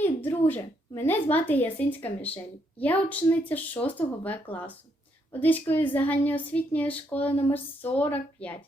Привіт, друже! Мене звати Ясинська Мішель. Я учениця 6 В класу Одеської загальноосвітньої школи номер 45.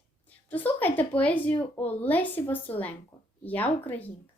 Прослухайте поезію Олесі Василенко. Я українка.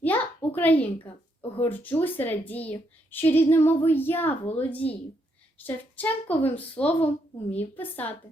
Я українка, горджусь, радію, що рідною мовою я володію. Шевченковим словом умію писати,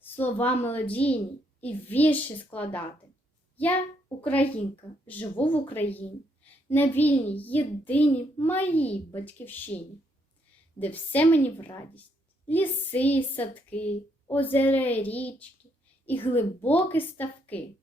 слова мелодійні і вірші складати. Я українка, живу в Україні, на вільній, єдиній моїй батьківщині, де все мені в радість, ліси, садки, озера, річки і глибокі ставки,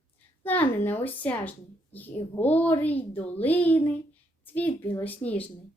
лани неосяжні, і гори, й долини, цвіт білосніжний.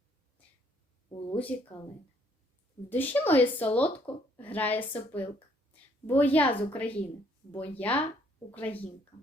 У лузі калина. В душі моїй солодко грає сопилка, бо я з України, бо я українка.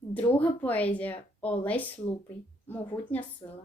Друга поезія Олесь Лупий Могутня сила.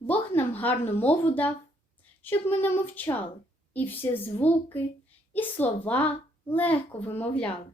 Бог нам гарну мову дав, щоб ми не мовчали, і всі звуки, і слова легко вимовляли.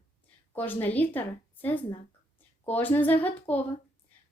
Кожна літера це знак, кожна загадкова.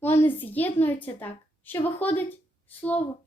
Вони з'єднуються так, що виходить слово.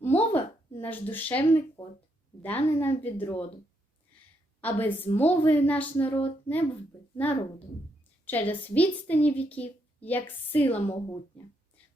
Мова наш душевний код, даний нам від роду. А без мови наш народ не був би народом. Через відстані віків, як сила могутня,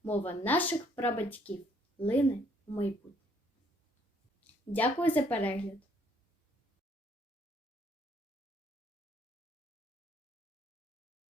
мова наших прабатьків лине в майбутнє. Дякую за перегляд!